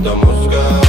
da música.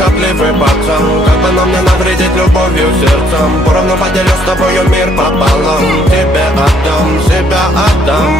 Сопливый пацан Как бы нам не навредить любовью сердцем Поровну поделю с тобою мир пополам Тебе отдам, себя отдам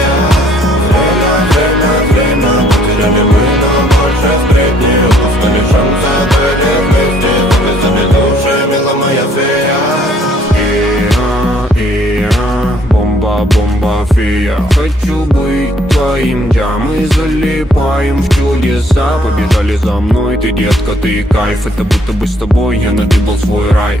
Хочу быть твоим, да мы залипаем в чудеса. Побежали за мной, ты детка, ты кайф. Это будто бы с тобой я надыбал свой рай.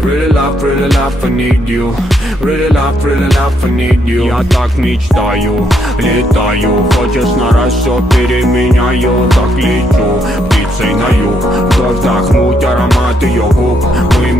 Really love, really love, I need you. Really love, really love, I need you. Я так мечтаю, летаю. Хочешь на раз все переменяю. Так лечу, птицей на юг. Вдох вдохнуть аромат ее губ. Мы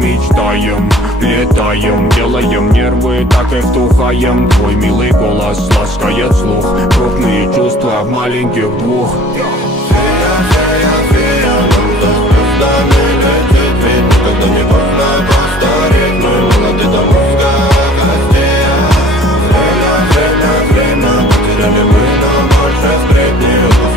мечтаем, летаем Делаем нервы, так и вдухаем Твой милый голос ласкает слух. Крупные чувства в маленьких двух